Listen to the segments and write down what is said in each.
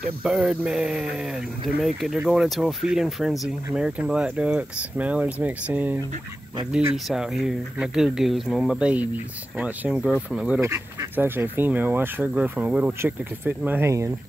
The Birdman. They're making. They're going into a feeding frenzy. American black ducks, mallards mixing. My geese out here. My goo goos, my, babies. Watch them grow from a little. It's actually a female. Watch her grow from a little chick that could fit in my hand.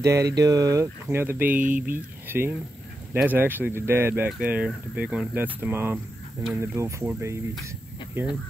Daddy duck, another baby. See? That's actually the dad back there, the big one. That's the mom. And then the little four babies. Hear him?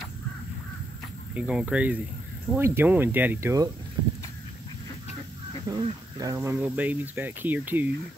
He going crazy. What are you doing, Daddy Duck? Got all my little babies back here too.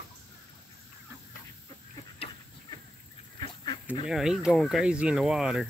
Yeah, he's going crazy in the water.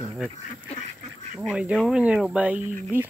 What are you doing, little baby?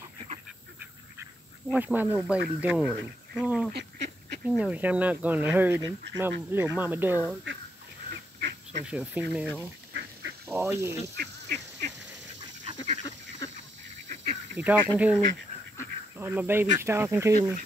What's my little baby doing? Oh, he knows I'm not going to hurt him. My little mama dog. Such a female. Oh, yeah. You talking to me? Oh, my baby's talking to me.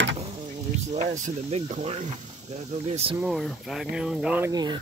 Oh, there's the last of the big corn. Gotta go get some more. Five gallon gone again.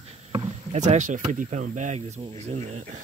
That's actually a 50 pound bag, is what was in that.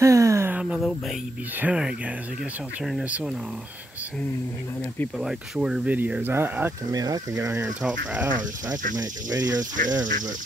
Ah, my little babies. Alright, guys, I guess I'll turn this one off. I know people like shorter videos. I, I can, man, I can get on here and talk for hours. I could make videos forever, but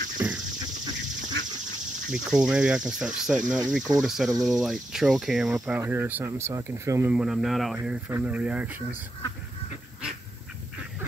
be cool. Maybe I can start setting up. It'd be cool to set a little like trail cam up out here or something so I can film them when I'm not out here, film the reactions.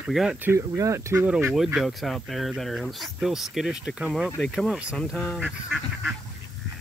We got two we got two little wood ducks out there that are still skittish to come up. They come up sometimes.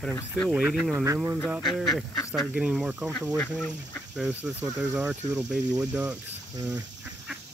But I'm still waiting on them ones out there to start getting more comfortable with me. Those that's what those are, two little baby wood ducks. Uh,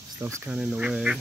stuff's kinda in the way.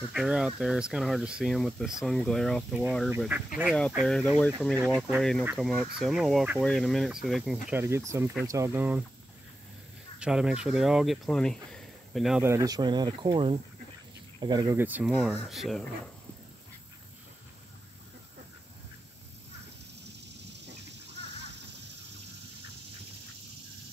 But they're out there. It's kind of hard to see them with the sun glare off the water, but they're out there. They'll wait for me to walk away and they'll come up. So I'm going to walk away in a minute so they can try to get some before it's all gone. Try to make sure they all get plenty. But now that I just ran out of corn, I got to go get some more. So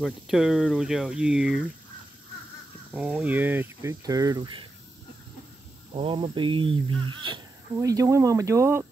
got the turtles out here. Oh yes, big turtles. All my babies. What are you doing, Mama Dog?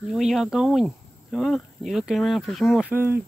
Where y'all going? Huh? You looking around for some more food?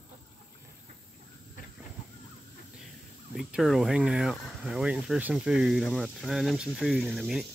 Big turtle hanging out. Waiting for some food. I'm gonna find them some food in a minute.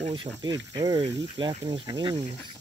Oh, it's a big bird. He's flapping his wings.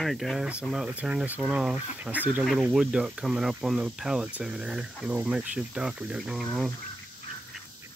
Alright guys, I'm about to turn this one off. I see the little wood duck coming up on the pallets over there. A little makeshift dock we got going on.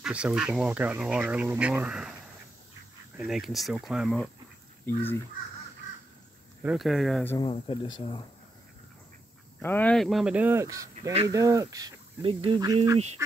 Just so we can walk out in the water a little more. And they can still climb up easy. But okay guys, I'm gonna cut this off. Alright, mama ducks, daddy ducks, big goo goos.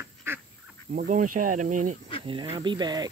I'm gonna go inside a minute and I'll be back.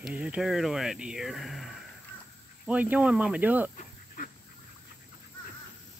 Here's a turtle right here. What are you doing, mama duck?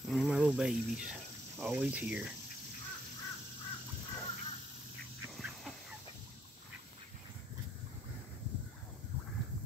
My little babies, always here.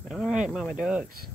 All right, mama ducks.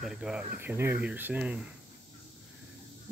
Gotta go out in the canoe here soon.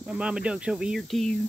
My mama duck's over here too.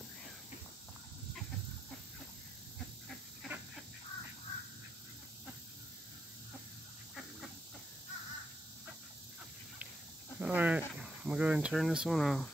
Alright, I'm gonna go ahead and turn this one off.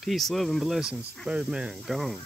Peace, love, and blessings. Birdman, gone.